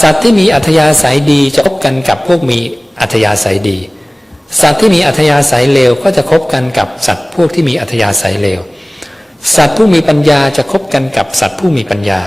สัตว์ที่มีอัธยาศัยดีจะคบกันกับพวกมีอัธยาศัยดี สัตว์ที่มีอัธยาศัยเลวก็จะคบกันกับสัตว์พวกที่มีอัธยาศัยเลว สัตว์ผู้มีปัญญาจะคบกันกับสัตว์ผู้มีปัญญา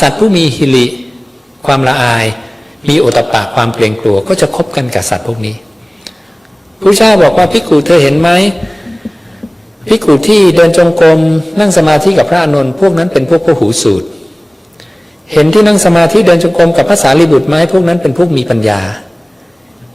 สัตว์ผู้มีฮิริความละอาย มีโอตปะความเกรงกลัว ก็จะคบกันกับสัตว์พวกนี้พระเจ้าบอกว่าพิกูเธอเห็นไหมพิกูที่เดินจงกรมนั่งสมาธิกับพระอานนพวกนั้นเป็นพวกพวกหูสูตร เห็นที่นั่งสมาธิเดินจงกรมกับพระสารีบุตรไหมพวกนั้นเป็นพวกมีปัญญา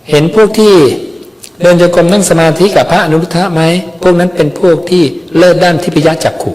เห็นพวกที่เดินจงกรมนั่งสมาธิกับพระอนุรุทธะไหมพวกนั้นเป็นพวกที่เลิศด้านทิพยจักขุ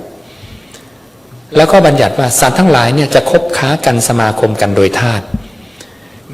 แล้วก็บัญญัติว่าสัตว์ทั้งหลายเนี่ยจะคบค้ากันสมาคมกันโดยธาตุ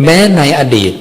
แม้ในอดีต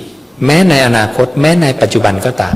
แม้ในอนาคต แม้ในปัจจุบันก็ตาม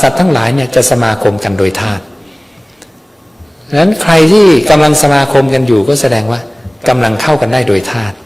สัตว์ทั้งหลายเนี่ยจะสมาคมกันโดยธาตุดังนั้นใครที่กำลังสมาคมกันอยู่ก็แสดงว่า กำลังเข้ากันได้โดยธาตุ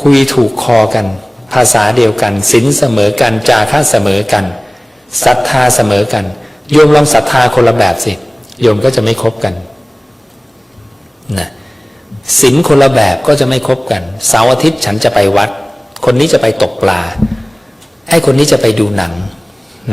คุยถูกคอกัน ภาษาเดียวกันศีลเสมอกัน จาค่าเสมอกันศรัทธาเสมอกัน โยมลองศรัทธาคนละแบบสิโยมก็จะไม่คบกันนะศีลคนละแบบก็จะไม่คบกันเสาร์อาทิตย์ฉันจะไปวัด คนนี้จะไปตกปลาไอ้คนนี้จะไปดูหนัง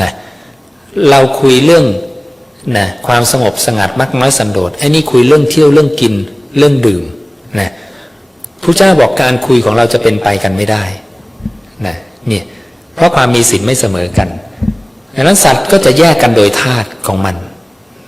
นะเราคุยเรื่องนะความสงบสงัดมักน้อยสันโดษไอ้นี่คุยเรื่องเที่ยวเรื่องกินเรื่องดื่ม นะผู้เจ้าบอกการคุยของเราจะเป็นไปกันไม่ได้นะเนี่ยเพราะความมีศีลไม่เสมอกันดังนั้นสัตว์ก็จะแยกกันโดยธาตุของมัน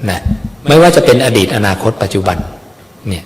นะไม่ว่าจะเป็นอดีตอนาคตปัจจุบันเนี่ย